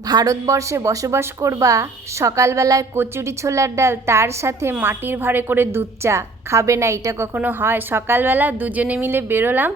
ভারতবর্ষে বসবাস করবা, সকালবেলায় কচুরি ছোলার ডাল তার সাথে মাটির ভাঁড়ে করে দুধ চা। খাবে না, এটা কখনো হয়। সকালবেলা দুজনে মিলে বেরোলাম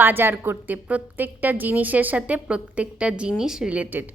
বাজার করতে। প্রত্যেকটা জিনিসের সাথে প্রত্যেকটা জিনিস রিলেটেড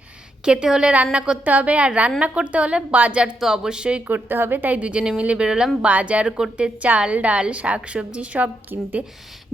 খেতে হলে রান্না করতে হবে আর রান্না করতে হলে বাজার তো অবশ্যই করতে হবে। তাই দুজনে মিলে বেরোলাম বাজার করতে। চাল, ডাল, শাক, সবজি সব কিনতে।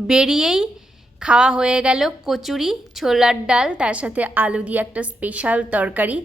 বেরিয়েই খাওয়া হয়ে গেল কচুরি, ছোলার ডাল, তার সাথে আলু দিয়ে একটা স্পেশাল তরকারি।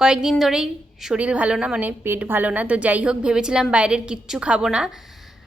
কয়েকদিন ধরেই শরীর ভালো না মানে পেট ভালো না, তো যাই হোক, ভেবেছিলাম বাইরের কিচ্ছু খাব না।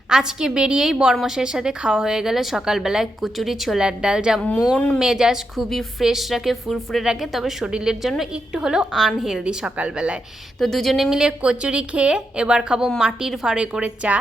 আজকে বেরিয়েই বরমশের সাথে খাওয়া হয়ে গেল সকালবেলায় কচুরি, ছোলার ডাল, যা মন মেজাজ খুবই ফ্রেশ রাখে, ফুরফুরে রাখে, তবে শরীরের জন্য একটু হলেও আনহেলদি সকালবেলায়। তো দুজনে মিলে কচুরি খেয়ে এবার খাব মাটির ভাঁড়ে করে চা।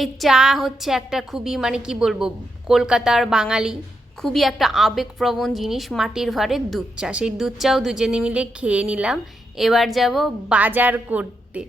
এই চা হচ্ছে একটা খুবই মানে কি বলব, কলকাতার বাঙালি। খুবই একটা আবেগপ্রবণ জিনিস, মাটির ভারে দুধ চা। সেই দুধ চাও দুজনে মিলে খেয়ে নিলাম। এবার যাব বাজার করতে।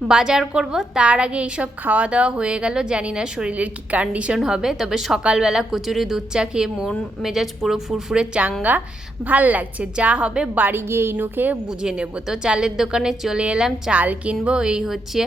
বাজার করব। তার আগে এইসব খাওয়া দাওয়া হয়ে গেল। জানি না শরীরের কি কন্ডিশন হবে, তবে সকালবেলা কচুরি দুধ চা খেয়ে মন মেজাজ পুরো ফুরফুরে চাঙ্গা। ভালো লাগছে। যা হবে বাড়ি গিয়ে ইনু খেয়ে বুঝে নেব। তো চালের দোকানে চলে এলাম, চাল কিনবো। এই হচ্ছে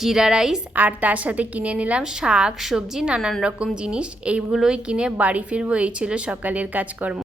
জিরা রাইস। আর তার সাথে কিনে নিলাম শাক, সবজি, নানান রকম জিনিস। এইগুলোই কিনে বাড়ি ফিরবো। এই ছিল সকালের কাজকর্ম।